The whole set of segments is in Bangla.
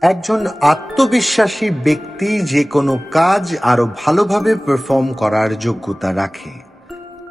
একজন আত্মবিশ্বাসী ব্যক্তি যে কোনো কাজ আরও ভালোভাবে পারফর্ম করার যোগ্যতা রাখে।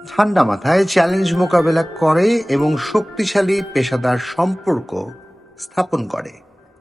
ঠান্ডা মাথায় চ্যালেঞ্জ মোকাবেলা করে এবং শক্তিশালী পেশাদার সম্পর্ক স্থাপন করে।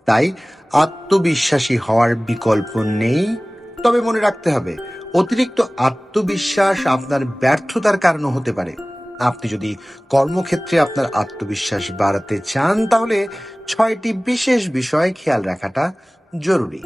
তাই আত্মবিশ্বাসী হওয়ার বিকল্প নেই। তবে মনে রাখতে হবে, অতিরিক্ত আত্মবিশ্বাস আপনার ব্যর্থতার কারণ হতে পারে। আপনি যদি কর্মক্ষেত্রে আপনার আত্মবিশ্বাস বাড়াতে চান, তাহলে ছয়টি বিশেষ বিষয় খেয়াল রাখাটা জরুরি।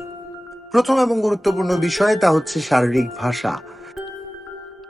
প্রথম এবং গুরুত্বপূর্ণ বিষয় তা হচ্ছে শারীরিক ভাষা।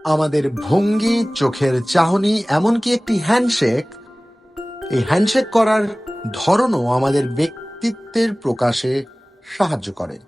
আমাদের ভঙ্গি, চোখের চাহনি, এমনকি একটি হ্যান্ডশেক, এই হ্যান্ডশেক করার ধরনও আমাদের ব্যক্তিত্বের প্রকাশে সাহায্য করে।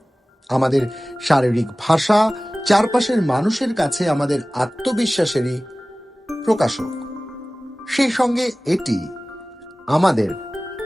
আমাদের শারীরিক ভাষা চারপাশের মানুষের কাছে আমাদের আত্মবিশ্বাসেরই প্রকাশক। সেই সঙ্গে এটি আমাদের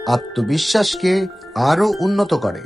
আত্মবিশ্বাসকে আরও উন্নত করে।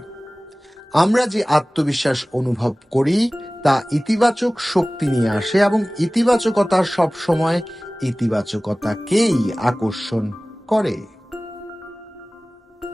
আমরা যে আত্মবিশ্বাস অনুভব করি, তা ইতিবাচক শক্তি নিয়ে আসে এবং ইতিবাচকতা সব সময় ইতিবাচকতাকেই আকর্ষণ করে।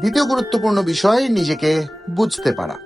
দ্বিতীয় গুরুত্বপূর্ণ বিষয়, নিজেকে বুঝতে পারা।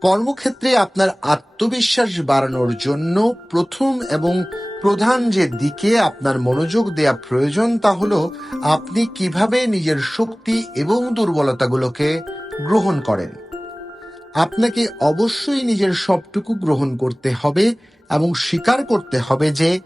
কর্মক্ষেত্রে আপনার আত্মবিশ্বাস বাড়ানোর জন্য প্রথম এবং প্রধান যে দিকে আপনার মনোযোগ দেয়া প্রয়োজন তা হলো আপনি কীভাবে নিজের শক্তি এবং দুর্বলতাগুলোকে গ্রহণ করেন। আপনাকে অবশ্যই নিজের সবটুকু গ্রহণ করতে হবে এবং স্বীকার করতে হবে যে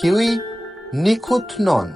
কেউই নিখুঁত নন।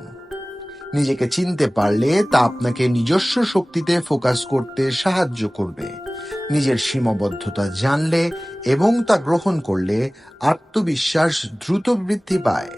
নিজেকে চিনতে পারলে তা আপনাকে নিজস্ব শক্তিতে ফোকাস করতে সাহায্য করবে। নিজের সীমাবদ্ধতা জানলে এবং তা গ্রহণ করলে আত্মবিশ্বাস দ্রুত বৃদ্ধি পায়।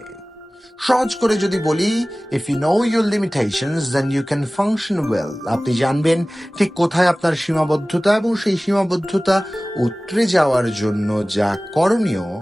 সহজ করে যদি বলি if you know your limitations then you can function well আপনি জানবেন ঠিক কোথায় আপনার সীমাবদ্ধতা এবং সেই সীমাবদ্ধতা উতরে যাওয়ার জন্য যা করণীয়,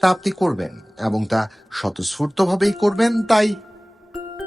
তা আপনি করবেন এবং তা স্বতঃস্ফূর্তভাবেই করবেন। তাই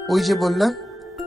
ওই যে বললাম,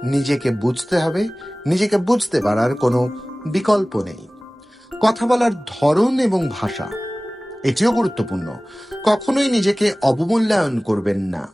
নিজেকে বুঝতে হবে। নিজেকে বুঝতে পারার কোনো বিকল্প নেই। কথা বলার ধরন এবং ভাষা। এটিও গুরুত্বপূর্ণ। কখনোই নিজেকে অবমূল্যায়ন করবেন না।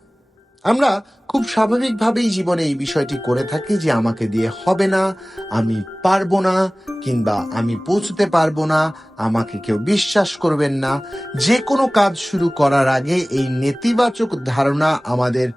আমরা খুব স্বাভাবিকভাবেই জীবনে এই বিষয়টি করে থাকি যে আমাকে দিয়ে হবে না, আমি পারব না, কিংবা আমি পৌঁছতে পারব না, আমাকে কেউ বিশ্বাস করবেন না। যে কোনো কাজ শুরু করার আগে এই নেতিবাচক ধারণা আমাদের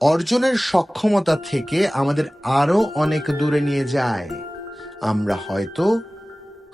অর্জনের সক্ষমতা থেকে আমাদের আরও অনেক দূরে নিয়ে যায়। আমরা হয়তো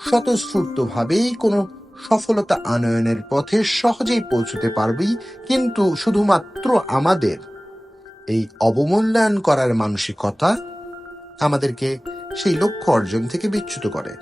স্বতঃস্ফূর্তভাবেই কোনো সফলতা আনয়নের পথে সহজেই পৌঁছতে পারবি কিন্তু শুধুমাত্র আমাদের। এই অবমূল্যায়ন করার মানসিকতা আমাদেরকে সেই লক্ষ্য অর্জন থেকে বিচ্যুত করে।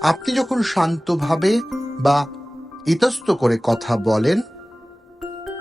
আপনি যখন শান্তভাবে বা ইতস্ত করে কথা বলেন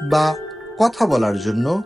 বা কথা বলার জন্য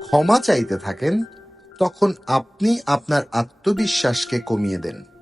ক্ষমা চাইতে থাকেন, তখন আপনি আপনার আত্মবিশ্বাসকে কমিয়ে দেন।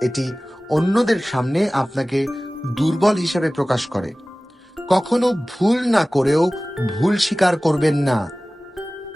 এটি অন্যদের সামনে আপনাকে দুর্বল হিসেবে প্রকাশ করে। কখনো ভুল না করেও ভুল স্বীকার করবেন না।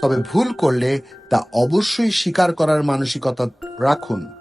তবে ভুল করলে তা অবশ্যই স্বীকার করার মানসিকতা রাখুন।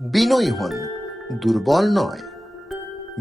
বিনয়ী হন, দুর্বল নয়।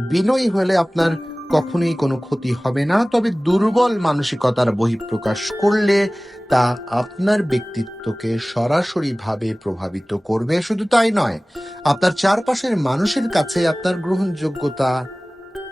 বিনয়ী হলে আপনার কখনোই কোনো ক্ষতি হবে না, তবে দুর্বল মানসিকতার বহিঃপ্রকাশ করলে তা আপনার ব্যক্তিত্বকে সরাসরিভাবে প্রভাবিত করবে। শুধু তাই নয়, আপনার চারপাশের মানুষের কাছে আপনার গ্রহণযোগ্যতা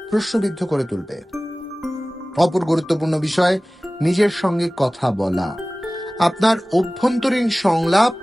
প্রশ্নবিদ্ধ করে তুলবে। অপর গুরুত্বপূর্ণ বিষয়, নিজের সঙ্গে কথা বলা। আপনার অভ্যন্তরীণ সংলাপ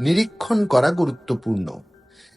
নিরীক্ষণ করা গুরুত্বপূর্ণ।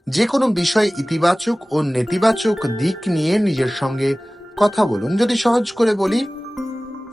যে কোনো বিষয় ইতিবাচক ও নেতিবাচক দিক নিয়ে নিজের সঙ্গে কথা বলুন, যদি সহজ করে বলি,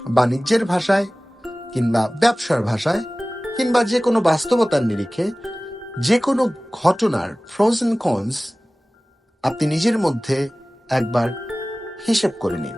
বাণিজ্যের ভাষায় কিংবা ব্যবসার ভাষায় কিংবা যে কোনো বাস্তবতার নিরিখে যে কোনো ঘটনার ফ্রোজেন কনস আপনি নিজের মধ্যে একবার হিসেব করে নিন।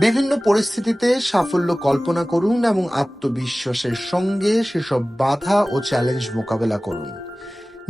বিভিন্ন পরিস্থিতিতে সাফল্য কল্পনা করুন এবং আত্মবিশ্বাসের সঙ্গে সেসব বাধা ও চ্যালেঞ্জ মোকাবেলা করুন।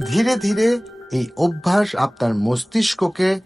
ধীরে ধীরে এই অভ্যাস আপনার মস্তিষ্ককে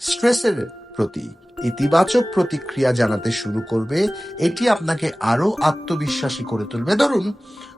স্ট্রেসের প্রতি ইতিবাচক প্রতিক্রিয়া জানাতে শুরু করবে, এটি আপনাকে আরও আত্মবিশ্বাসী করে তুলবে। ধরুন,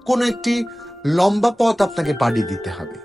কোনো একটি লম্বা পথ আপনাকে পাড়ি দিতে হবে।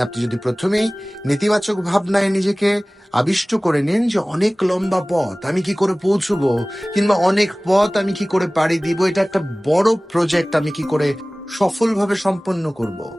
আপনি যদি প্রথমেই নেতিবাচক ভাবনায় নিজেকে আবিষ্ট করে নেন যে অনেক লম্বা পথ আমি কি করে পৌঁছবো, কিংবা অনেক পথ আমি কি করে পাড়ি দিব, এটা একটা বড় প্রজেক্ট আমি কি করে সফলভাবে সম্পন্ন করব।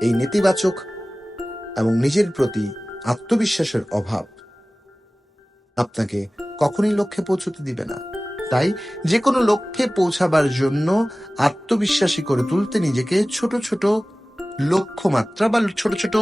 এই নেতিবাচক এবং নিজের প্রতি আত্মবিশ্বাসের অভাব আপনাকে কখনোই লক্ষ্যে পৌঁছতে দিবে না। তাই যে কোনো লক্ষ্যে পৌঁছাবার জন্য আত্মবিশ্বাসী করে তুলতে নিজেকে ছোট ছোট লক্ষ্যমাত্রা বা ছোট ছোট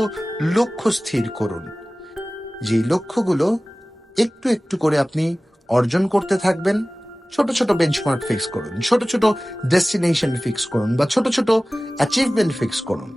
লক্ষ্য স্থির করুন। যেই লক্ষ্যগুলো একটু একটু করে আপনি অর্জন করতে থাকবেন, ছোট ছোট বেঞ্চমার্ক ফিক্স করুন, ছোট ছোট ডেস্টিনেশন ফিক্স করুন বা ছোট ছোট অ্যাচিভমেন্ট ফিক্স করুন।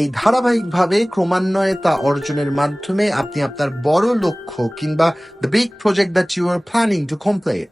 এই ধারাবাহিকভাবে ক্রমান্বয়ে তা অর্জনের মাধ্যমে আপনি আপনার বড় লক্ষ্য কিংবা the big project that you are planning to complete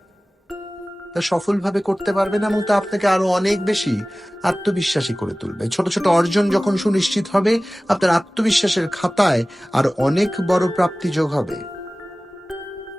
তা সফলভাবে করতে পারবেন এবং তা আপনাকে আরও অনেক বেশি আত্মবিশ্বাসী করে তুলবে। ছোট ছোট অর্জন যখন সুনিশ্চিত হবে, আপনার আত্মবিশ্বাসের খাতায় আর অনেক বড় প্রাপ্তি যোগ হবে।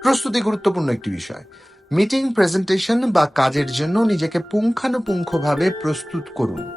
প্রস্তুতি গুরুত্বপূর্ণ একটি বিষয়। মিটিং প্রেজেন্টেশন বা কাজের জন্য নিজেকে পুঙ্খানুপুঙ্খভাবে প্রস্তুত করুন।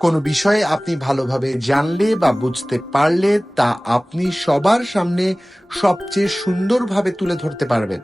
কোনো বিষয়ে আপনি ভালোভাবে জানলে বা বুঝতে পারলে তা আপনি সবার সামনে সবচেয়ে সুন্দরভাবে তুলে ধরতে পারবেন।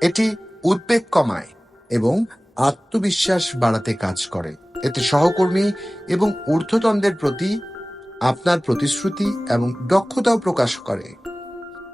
এটি উদ্বেগ কমায় এবং আত্মবিশ্বাস বাড়াতে কাজ করে। এতে সহকর্মী এবং ঊর্ধ্বতনদের প্রতি আপনার প্রতিশ্রুতি এবং দক্ষতাও প্রকাশ করে।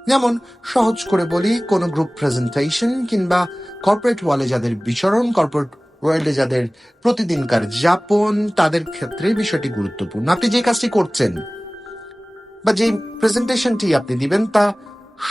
যেমন, সহজ করে বলি, কোনো গ্রুপ প্রেজেন্টেশন কিংবা কর্পোরেট ওয়ালে যাদের বিচরণ কর্পোরেট ওয়ার্ল্ডে যাদের প্রতিদিনকার যাপন, তাদের ক্ষেত্রে বিষয়টি গুরুত্বপূর্ণ। আপনি যে কাজটি করছেন বা যে প্রেজেন্টেশনটি আপনি দিবেন, তা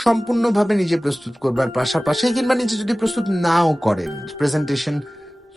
সম্পূর্ণভাবে নিজে প্রস্তুত করবার পাশাপাশি কিংবা নিজে যদি প্রস্তুত নাও করেন প্রেজেন্টেশন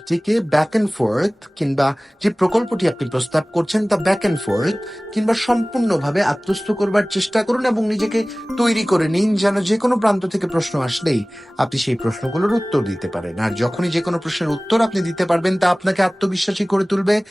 টিকে ব্যাক এন্ড ফোর্থ কিংবা যে প্রকল্পটি আপনি প্রস্তাব করছেন তা ব্যাক এন্ড ফোর্থ কিংবা সম্পূর্ণভাবে আত্মস্থ করবার চেষ্টা করুন এবং নিজেকে তৈরি করে নিন যেন যে কোনো প্রান্ত থেকে প্রশ্ন আসলেই আপনি সেই প্রশ্নগুলোর উত্তর দিতে পারেন। আর যখনই যে কোনো প্রশ্নের উত্তর আপনি দিতে পারবেন তা আপনাকে আত্মবিশ্বাসী করে তুলবে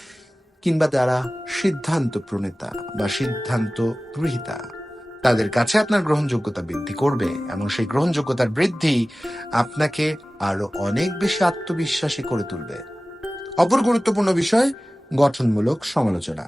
কিংবা তারা সিদ্ধান্ত প্রণেতা বা সিদ্ধান্ত গৃহীতা তাদের কাছে আপনার গ্রহণযোগ্যতা বৃদ্ধি করবে এবং সেই গ্রহণযোগ্যতার বৃদ্ধি আপনাকে আরও অনেক বেশি আত্মবিশ্বাসী করে তুলবে। অপর গুরুত্বপূর্ণ বিষয়, গঠনমূলক সমালোচনা।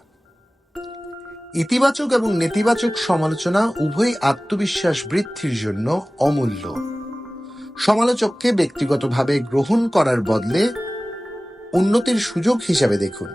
ইতিবাচক এবং নেতিবাচক সমালোচনা উভয় আত্মবিশ্বাস বৃদ্ধির জন্য অমূল্য। সমালোচককে ব্যক্তিগতভাবে গ্রহণ করার বদলে উন্নতির সুযোগ হিসাবে দেখুন।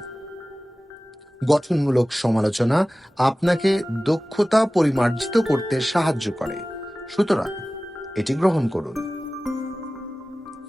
গঠনমূলক সমালোচনা আপনাকে দক্ষতা পরিমার্জিত করতে সাহায্য করে। সুতরাং এটি গ্রহণ করুন।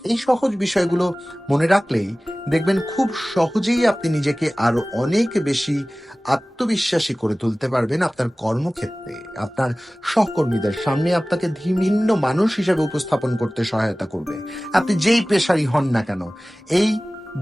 এই সহজ বিষয়গুলো মনে রাখলেই দেখবেন খুব সহজেই আপনি নিজেকে আরও অনেক বেশি আত্মবিশ্বাসী করে তুলতে পারবেন আপনার কর্মক্ষেত্রে। আপনার সহকর্মীদের সামনে আপনাকে ভিন্ন মানুষ হিসেবে উপস্থাপন করতে সহায়তা করবে। আপনি যেই পেশারই হন না কেন, এই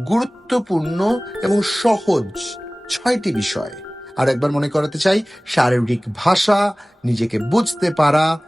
গুরুত্বপূর্ণ এবং সহজ ছয়টি বিষয়। আর একবার মনে করাতে চাই, শারীরিক ভাষা, নিজেকে বুঝতে পারা,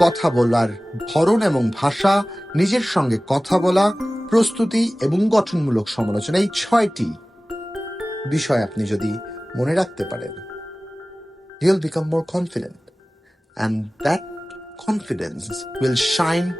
কথা বলার ধরন এবং ভাষা, নিজের সঙ্গে কথা বলা, প্রস্তুতি এবং গঠনমূলক সমালোচনা, এই ছয়টি বিষয় আপনি যদি মনে রাখতে পারেন you'll become more confident and that confidence will shine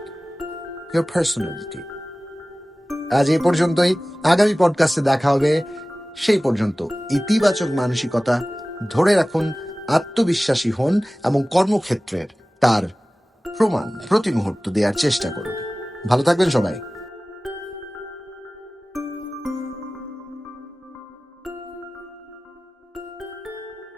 your personality আজ এ পর্যন্তই। আগামী পডকাস্টে দেখা হবে। সেই পর্যন্ত ইতিবাচক মানসিকতা ধরে রাখুন, আত্মবিশ্বাসী হন এবং কর্মক্ষেত্রের তার প্রমাণ প্রতি মুহূর্ত দেওয়ার চেষ্টা করুন। ভালো থাকবেন সবাই।